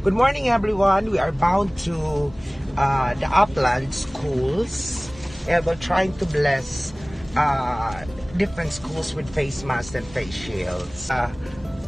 Good morning, everyone. We are bound to uh, the upland schools, and we're trying to bless uh, different schools with face masks and face shields. Uh,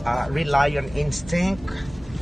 uh, rely on instinct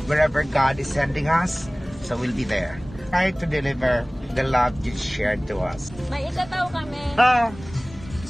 wherever God is sending us, so we'll be there. Try to deliver the love you shared to us. May ikataw kami. Ah,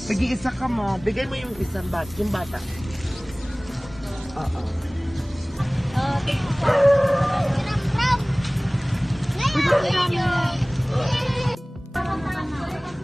mag-iisa ka mo. Bigay mo yung isang bat, yung bata. Oo. Uh, you po.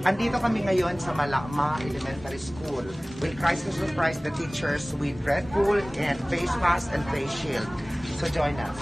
Andito kami ngayon sa Malakma Elementary School. We'll try to surprise the teachers with Red Bull and face mask and face shield. So join us.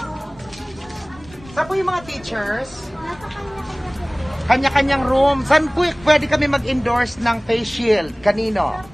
Saan po yung mga teachers? Kanya-kanyang room. Saan po pwede kami mag-endorse ng face shield? Kanino?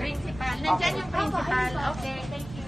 Principal. Nandyan yung principal. Okay, thank you.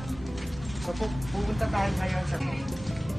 So pu- pupunta tayo ngayon sa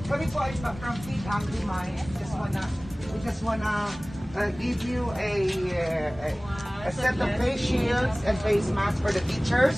Kami po ay from Feed Hungry Mind. Just wanna, we just wanna uh, give you a, uh, a, a set of face shields and face masks for the teachers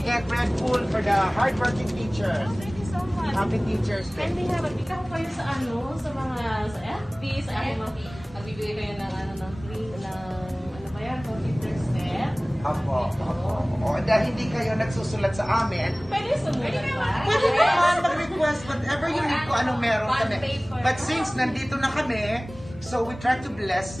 and Red Bull for the hardworking teachers. Thank you so much. Happy Teachers Day. And we have a pick up kayo sa ano, sa mga, sa FB, sa aking mga, magbibigay kayo ng ano, ng free, ng, ba yan, computer step. Opo, opo. O, dahil hindi kayo nagsusulat sa amin, Pwede sumulat ba? Pwede naman mag-request whatever you need ko anong meron kami. But since nandito na kami, so we try to bless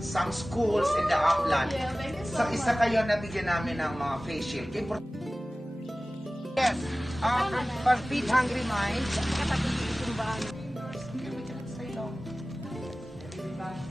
some schools in the upland. Yeah, thank you so So isa kayo na bigyan namin ng mga face shield. Import- Yes, uh, for, for Feed Hungry Minds.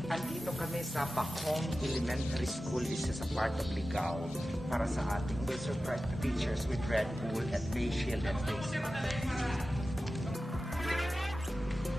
Andito kami sa Bakong Elementary School. This is a part of Ligao para sa ating will surprise the teachers with Red Bull and face shield and face mask.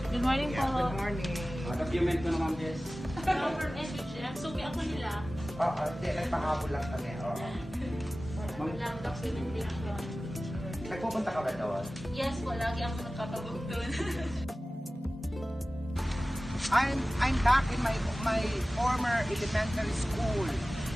Good morning Yeah, po. good morning. document ko naman, Jess. From NHM. So, ako nila. Oo, hindi, nagpahabol lang kami. Oo. Lang documentation. Nagpupunta ka ba doon? Yes po, lagi ako nagkakabog doon. I'm I'm back in my my former elementary school.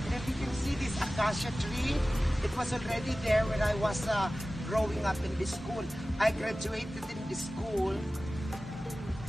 And if you can see this acacia tree, it was already there when I was uh, growing up in this school. I graduated in this school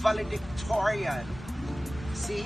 valedictorian. See?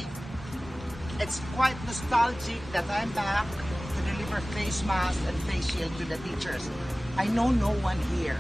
It's quite nostalgic that I'm back to deliver face masks and face shield to the teachers. I know no one here.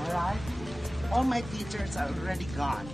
Alright? All my teachers are already gone.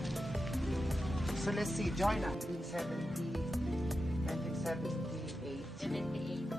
So let's see, join us. 1970, 1978.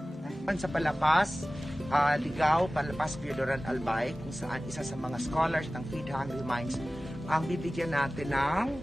78. Sa Palapas, ah, Ligaw, Palapas, Piodoran, Albay, kung saan isa sa mga scholars ng Feed Hungry Minds ang bibigyan natin ng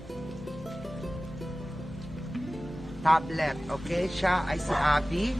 tablet. Okay? Siya ay si Abby.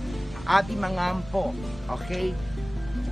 Abby Mangampo. Okay?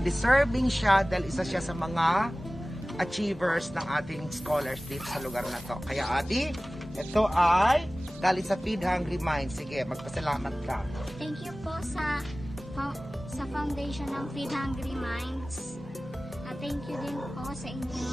Deserving siya dahil isa siya sa mga achievers ng ating scholars dito sa lugar na to. Kaya Abby, ito ay galing sa Feed Hungry Minds. Sige, magpasalamat ka. Thank you po sa sa foundation ng Feed Hungry Minds. At thank you din po sa inyo.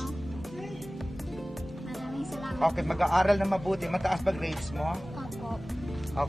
Maraming salamat Okay, mag-aaral na mabuti. Mataas ba grades mo? po po.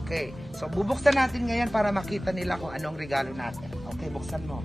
Okay. So, bubuksan natin ngayon para makita nila kung anong regalo natin. Okay, buksan mo.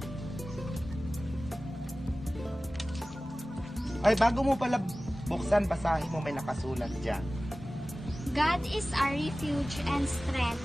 Ay, bago mo pala buksan, basahin mo may nakasulat dyan. God is our refuge and strength,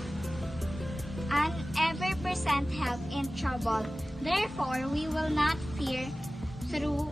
an ever-present help in trouble. Therefore, we will not fear through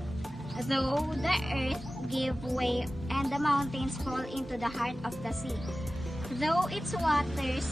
though the earth give way and the mountains fall into the heart of the sea. Though its waters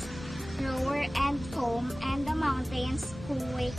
roar and foam and the mountains quake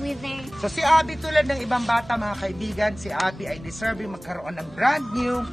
with their So, si Abby tulad ng ibang bata, mga kaibigan, si Abby ay deserving magkaroon ng brand new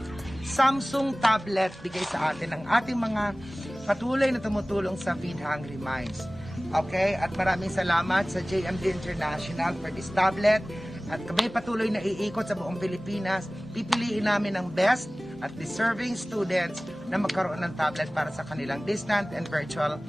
Samsung tablet bigay sa atin ng ating mga patuloy na tumutulong sa Feed Hungry Minds. Okay? At maraming salamat sa JMD International for this tablet. At kami patuloy na iikot sa buong Pilipinas. Pipiliin namin ang best at deserving students na magkaroon ng tablet para sa kanilang distant and virtual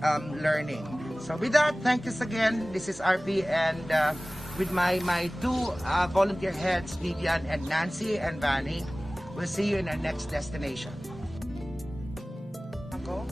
um, learning. So with that, thank you again. This is RP and uh, with my my two uh, volunteer heads, Vivian and Nancy and Vanny. We'll see you in our next destination. Ako,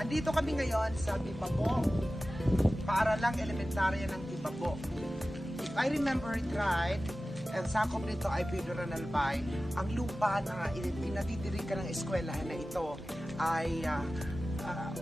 andito kami ngayon sa Bibabo. Paaralang elementarya ng Bibabo. If I remember it right, ang sakop nito ay Pedro Ranalbay. Ang lupa na pinatitirikan ng eskwelahan na ito ay ah, ah,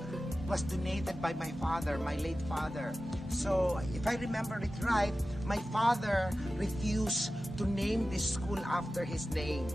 was donated by my father, my late father. So, if I remember it right, my father refused to name this school after his name.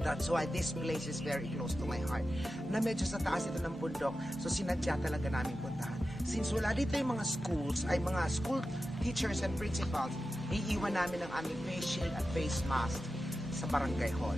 That's why this place is very close to my heart. Na medyo sa taas ito ng bundok, so sinadya talaga namin puntahan. Since wala dito yung mga schools, ay mga school teachers and principals, iiwan namin ang aming face shield at face mask sa barangay hall.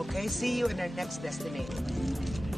Okay, see you in our next destination.